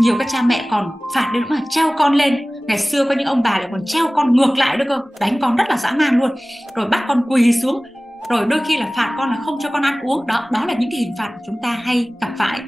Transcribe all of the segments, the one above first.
nhiều các cha mẹ còn phạt đến mà treo con lên. Ngày xưa có những ông bà lại còn treo con ngược lại nữa cơ, đánh con rất là dã man luôn. Rồi bắt con quỳ xuống. Rồi đôi khi là phạt con là không cho con ăn uống. Đó đó là những cái hình phạt của chúng ta hay gặp phải.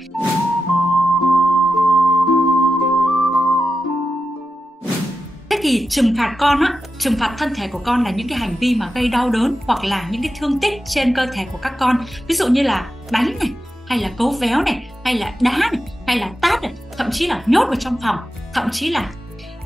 Thế thì trừng phạt con á, trừng phạt thân thể của con là những cái hành vi mà gây đau đớn hoặc là những cái thương tích trên cơ thể của các con. Ví dụ như là đánh này, hay là cấu véo này, hay là đá này, hay là tát này thậm chí là nhốt vào trong phòng thậm chí là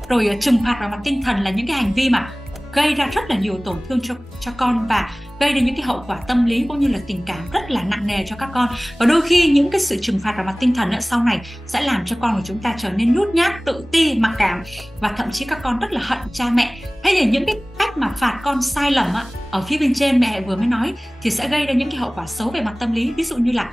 rồi à, trừng phạt vào mặt tinh thần là những cái hành vi mà gây ra rất là nhiều tổn thương cho cho con và gây ra những cái hậu quả tâm lý cũng như là tình cảm rất là nặng nề cho các con. Và đôi khi những cái sự trừng phạt vào mặt tinh thần nữa sau này sẽ làm cho con của chúng ta trở nên nhút nhát tự ti mặc cảm và thậm chí các con rất là hận cha mẹ. Hay là những cái cách mà phạt con sai lầm á, ở phía bên trên mẹ vừa mới nói thì sẽ gây ra những cái hậu quả xấu về mặt tâm lý. Ví dụ như là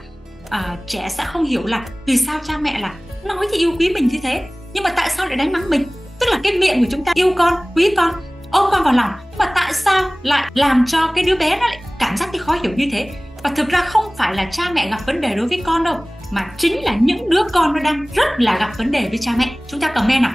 à, trẻ sẽ không hiểu là vì sao cha mẹ là nói thì yêu quý mình như thế, nhưng mà tại sao lại đánh mắng mình? Tức là cái miệng của chúng ta yêu con, quý con, ôm con vào lòng. Mà tại sao lại làm cho cái đứa bé nó lại cảm giác cái khó hiểu như thế? Và thực ra không phải là cha mẹ gặp vấn đề đối với con đâu, mà chính là những đứa con nó đang rất là gặp vấn đề với cha mẹ. Chúng ta comment nào.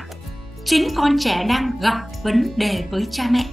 Chính con trẻ đang gặp vấn đề với cha mẹ.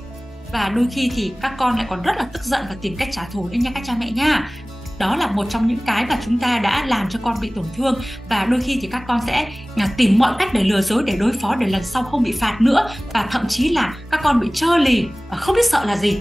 Và đôi khi thì các con lại còn rất là tức giận và tìm cách trả thù lên nha các cha mẹ nha đó là một trong những cái mà chúng ta đã làm cho con bị tổn thương. Và đôi khi thì các con sẽ à, tìm mọi cách để lừa dối, để đối phó, để lần sau không bị phạt nữa. Và thậm chí là các con bị trơ lì và không biết sợ là gì.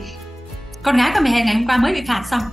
Con gái của mẹ ngày hôm qua mới bị phạt xong.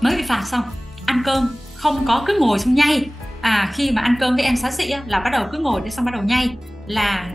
Mới bị phạt xong. Ăn cơm, không có, cứ ngồi xong nhay à khi mà ăn cơm với em xá xị là bắt đầu cứ ngồi để xong bắt đầu nhay là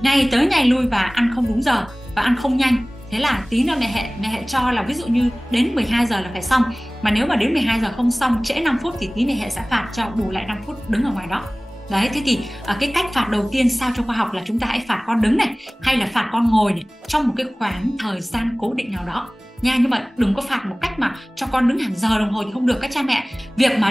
nhay tới nhay lui và ăn không đúng giờ và ăn không nhanh thế là tí nữa mẹ hệ mẹ hệ cho là ví dụ như đến 12 giờ là phải xong. Mà nếu mà đến 12 giờ không xong, trễ 5 phút thì tí mẹ hệ sẽ phạt cho bù lại 5 phút đứng ở ngoài đó. Đấy, thế thì ở cái cách phạt đầu tiên sao cho khoa học là chúng ta hãy phạt con đứng này, hay là phạt con ngồi này, trong một cái khoảng thời gian cố định nào đó. Nha nhưng mà đừng có phạt một cách mà cho con đứng hàng giờ đồng hồ thì không được các cha mẹ. Việc mà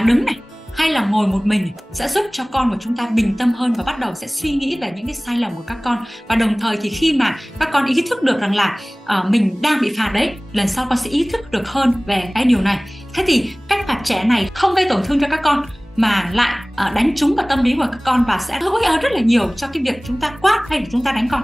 đứng này hay là ngồi một mình sẽ giúp cho con của chúng ta bình tâm hơn và bắt đầu sẽ suy nghĩ về những cái sai lầm của các con. Và đồng thời thì khi mà các con ý thức được rằng là uh, mình đang bị phạt đấy lần sau con sẽ ý thức được hơn về cái điều này. Thế thì cách phạt trẻ này không gây tổn thương cho các con mà lại uh, đánh trúng vào tâm lý của các con và sẽ hữu ích rất là nhiều cho cái việc chúng ta quát hay là chúng ta đánh con.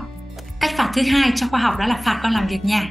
Cách phạt thứ hai trong khoa học đó là phạt con làm việc nhà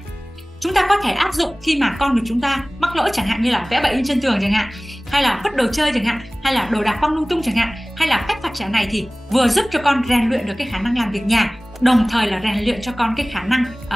chúng ta có thể áp dụng khi mà con của chúng ta mắc lỗi chẳng hạn như là vẽ bậy trên tường chẳng hạn hay là vứt đồ chơi chẳng hạn hay là đồ đạc quăng lung tung chẳng hạn hay là cách phạt trẻ này thì vừa giúp cho con rèn luyện được cái khả năng làm việc nhà đồng thời là rèn luyện cho con cái khả năng uh,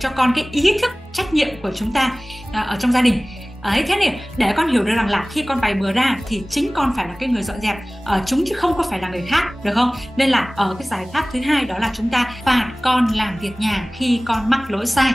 cho con cái ý thức trách nhiệm của chúng ta uh, ở trong gia đình. Ấy thế này để con hiểu được rằng là khi con bày bừa ra thì chính con phải là cái người dọn dẹp ở uh, chúng chứ không có phải là người khác được không? Nên là ở cái giải pháp thứ hai đó là chúng ta phạt con làm việc nhà khi con mắc lỗi sai.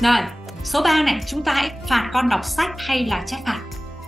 Rồi số 3 này chúng ta hãy phạt con đọc sách hay là chép phạt.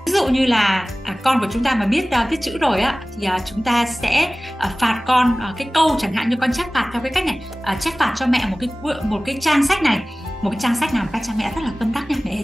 Ví dụ như là à, con của chúng ta mà biết uh, viết chữ rồi á thì uh, chúng ta sẽ uh, phạt con uh, cái câu chẳng hạn như con chép phạt theo cái cách này. Uh, chép phạt cho mẹ một cái một cái trang sách này một cái trang sách nào mà các cha mẹ rất là tâm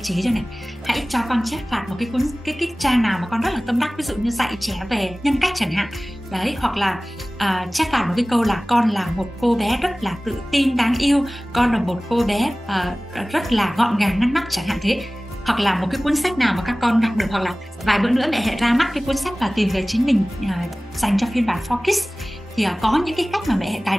đắc nha cho này. Hãy cho con chép phạt một cái cuốn cái cái trang nào mà con rất là tâm đắc ví dụ như dạy trẻ về nhân cách chẳng hạn. Đấy hoặc là uh, chép phạt một cái câu là con là một cô bé rất là tự tin đáng yêu. Con là một cô bé uh, rất là gọn gàng ngăn nắp chẳng hạn thế. Hoặc là một cái cuốn sách nào mà các con đọc được hoặc là vài bữa nữa mẹ hệ ra mắt cái cuốn sách và tìm về chính mình uh, dành cho phiên bản for kids. Thì uh, có những cái cách mà mẹ hệ cài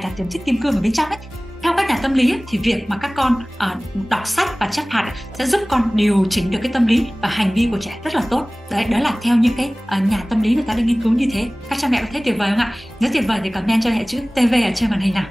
đặt tiềm thức kim cương ở bên trong ấy theo các nhà tâm lý thì việc mà các con uh, đọc sách và chấp hạt sẽ giúp con điều chỉnh được cái tâm lý và hành vi của trẻ rất là tốt. Đấy đó là theo những cái uh, nhà tâm lý người ta đã nghiên cứu như thế. Các cha mẹ có thấy tuyệt vời không ạ? Nếu tuyệt vời thì comment cho hệ chữ tv ở trên màn hình nào.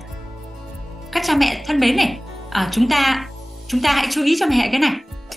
Các cha mẹ thân mến này ờ, chúng ta chúng ta hãy chú ý cho mẹ cái này.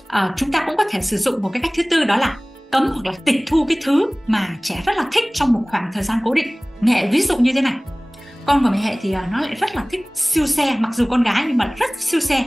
À, chúng ta cũng có thể sử dụng một cái cách thứ tư đó là cấm hoặc là tịch thu cái thứ mà trẻ rất là thích trong một khoảng thời gian cố định. Mẹ ví dụ như thế này con của mẹ hệ thì à, nó lại rất là thích siêu xe mặc dù con gái nhưng mà rất siêu xe.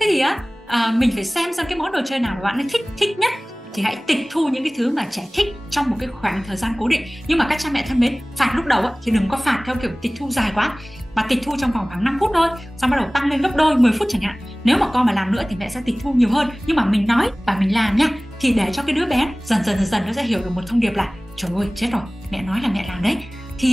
Thế thì á à, mình phải xem xem cái món đồ chơi nào mà bạn ấy thích thích nhất. Thì hãy tịch thu những cái thứ mà trẻ thích trong một cái khoảng thời gian cố định. Nhưng mà các cha mẹ thân mến phạt lúc đầu thì đừng có phạt theo kiểu tịch thu dài quá mà tịch thu trong vòng khoảng 5 phút thôi xong bắt đầu tăng lên gấp đôi 10 phút chẳng hạn. Nếu mà con mà làm nữa thì mẹ sẽ tịch thu nhiều hơn. Nhưng mà mình nói và mình làm nha thì để cho cái đứa bé dần dần dần dần nó sẽ hiểu được một thông điệp là trời ơi chết rồi mẹ nói là mẹ làm đấy. Thì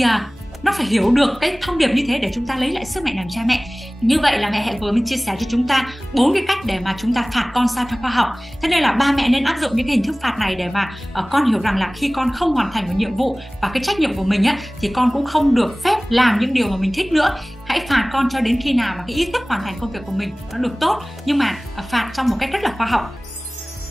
à, nó phải hiểu được cái thông điệp như thế để chúng ta lấy lại sức mạnh làm cha mẹ. Như vậy là mẹ hệ vừa mới chia sẻ cho chúng ta bốn cái cách để mà chúng ta phạt con sao cho khoa học. Thế nên là ba mẹ nên áp dụng những cái hình thức phạt này để mà uh, con hiểu rằng là khi con không hoàn thành một nhiệm vụ và cái trách nhiệm của mình á thì con cũng không được phép làm những điều mà mình thích nữa. Hãy phạt con cho đến khi nào mà cái ý thức hoàn thành công việc của mình nó được tốt nhưng mà uh, phạt trong một cách rất là khoa học.